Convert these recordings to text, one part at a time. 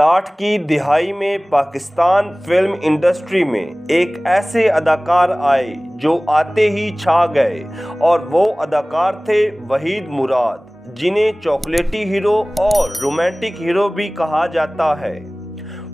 साठ की दिहाई में पाकिस्तान फ़िल्म इंडस्ट्री में एक ऐसे अदाकार आए जो आते ही छा गए और वो अदाकार थे वहीद मुराद, जिन्हें चॉकलेटी हीरो और रोमांटिक हीरो भी कहा जाता है।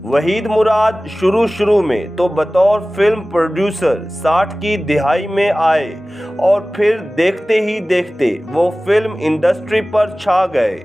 वहीद मुराद शुरू शुरू में तो बतौर फ़िल्म प्रोड्यूसर साठ की दिहाई में आए और फिर देखते ही देखते वो फ़िल्म इंडस्ट्री पर छा गए।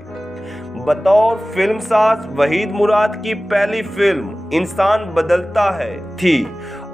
बतौर फ़िल्म साज वहीद मुराद की पहली फ़िल्म, इंसान बदलता है, थी।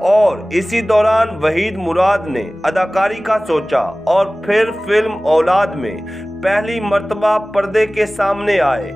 और इसी दौरान वहीद मुराद ने अदाकारी का सोचा और फिर फ़िल्म औलाद में पहली मर्तबा पर्दे के सामने आए।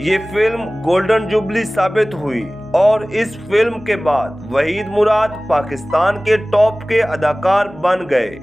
ये फ़िल्म गोल्डन जुबली साबित हुई और इस फ़िल्म के बाद वहीद मुराद पाकिस्तान के टॉप के अदाकार बन गए।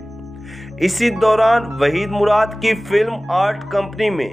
इसी दौरान वहीद मुराद की फ़िल्म आर्ट कंपनी में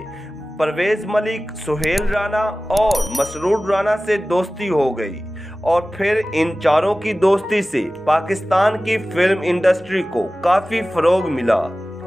परवेज मलिक, सुहेल राना और मसरूर राना से दोस्ती हो गई और फिर इन चारों की दोस्ती से पाकिस्तान की फ़िल्म इंडस्ट्री को काफ़ी फ़रोग मिला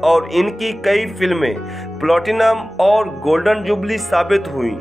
और इनकी कई फ़िल्में प्लोटिनम और गोल्डन जुबली साबित हुई।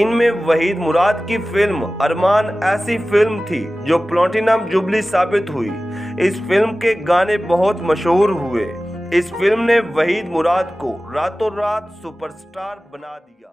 इनमें वहीद मुराद की फ़िल्म अरमान ऐसी फ़िल्म थी जो प्लॉटिनम जुबली साबित हुई। इस फ़िल्म के गाने बहुत मशहूर हुए। इस फ़िल्म ने वहीद मुराद को रातों रात सुपरस्टार बना दिया।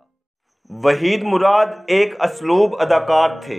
वहीद मुराद एक असलूब अदाकार थे।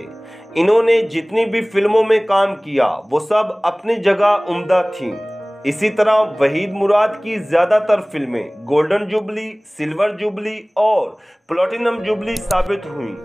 इन्होंने जितनी भी फ़िल्मों में काम किया, वो सब अपनी जगह उम्दा थीं। इसी तरह वहीद मुराद की ज़्यादातर फ़िल्में गोल्डन जुबली, सिल्वर जुबली और प्लेटिनम जुबली साबित हुई।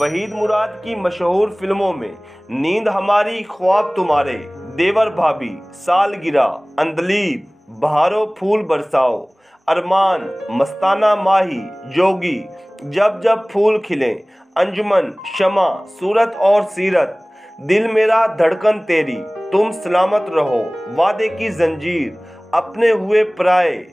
वहीद मुराद की मशहूर फ़िल्मों में, नींद हमारी ख्वाब तुम्हारे, देवर भाभी सालगिरा अंदलीब बहारो फूल बरसाओ। अरमान, मस्ताना माही, जोगी, जब जब फूल खिले, अंजुमन शमा सूरत और सीरत। दिल मेरा धड़कन तेरी, तुम सलामत रहो। वादे की जंजीर, अपने हुए प्राय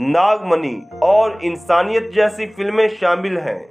नागमनी और इंसानियत जैसी फ़िल्में शामिल हैं।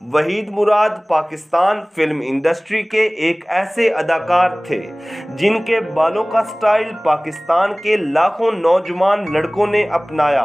वहीद मुराद पाकिस्तान फ़िल्म इंडस्ट्री के एक ऐसे अदाकार थे, जिनके बालों का स्टाइल पाकिस्तान के लाखों नौजवान लड़कों ने अपनाया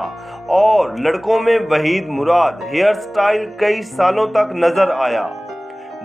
और लड़कों में वहीद मुराद हेयर स्टाइल कई सालों तक नज़र आया।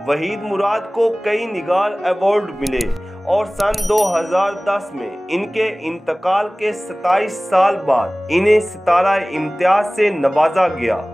वहीद मुराद को कई निगार अवार्ड मिले और सन 2010 में इनके इंतकाल के 27 साल बाद इन्हें सितारा इम्तियाज़ से नवाजा गया।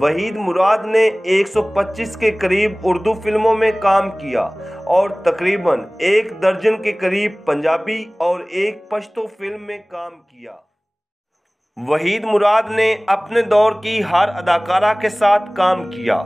वहीद मुराद ने 125 के करीब उर्दू फ़िल्मों में काम किया और तकरीबन एक दर्जन के करीब पंजाबी और एक पश्तो फ़िल्म में काम किया। वहीद मुराद ने अपने दौर की हर अदाकारा के साथ काम किया,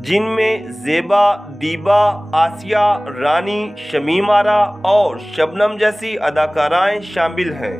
जिनमें जेबा, दीबा, आसिया, रानी, शमीमारा और शबनम जैसी अदाकाराएँ शामिल हैं।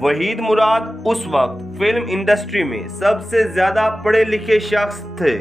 वहीद मुराद उस वक्त फ़िल्म इंडस्ट्री में सबसे ज़्यादा पढ़े लिखे शख्स थे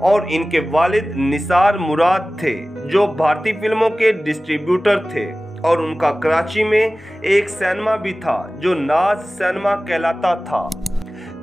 और इनके वालिद निसार मुराद थे, जो भारतीय फ़िल्मों के डिस्ट्रीब्यूटर थे। और उनका कराची में एक सिनेमा भी था, जो नाज सिनेमा कहलाता था।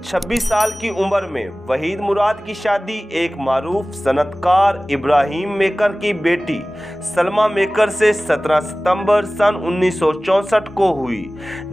26 साल की उम्र में वहीद मुराद की शादी, एक मारूफ सनतकार इब्राहिम मेकर की बेटी सलमा मेकर से 17 सितंबर सन 1964 को हुई।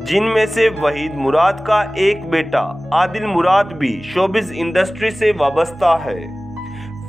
जिनमें से वहीद मुराद का एक बेटा आदिल मुराद भी शोबिज इंडस्ट्री से वाबस्ता है।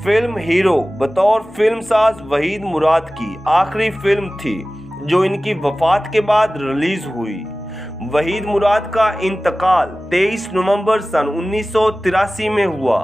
फ़िल्म हीरो, बतौर फ़िल्म साज वहीद मुराद की आखिरी फ़िल्म थी, जो इनकी वफात के बाद रिलीज़ हुई। वहीद मुराद का इंतकाल 23 नवंबर सन उन्नीस सौ तिरासी में हुआ।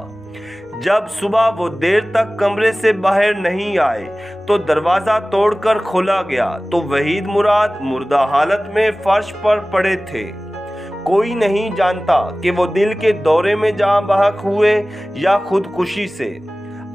जब सुबह वो देर तक कमरे से बाहर नहीं आए तो दरवाज़ा तोड़कर खोला गया तो वहीद मुराद मुर्दा हालत में फर्श पर पड़े थे। कोई नहीं जानता कि वो दिल के दौरे में जहाँ बहक हुए या खुदकुशी से।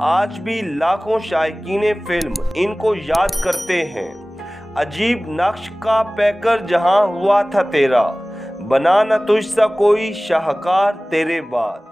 आज भी लाखों शायकीन फ़िल्म इनको याद करते हैं। अजीब नक्श का पैकर जहाँ हुआ था तेरा। बना न तुझसा कोई शाहकार तेरे बाद।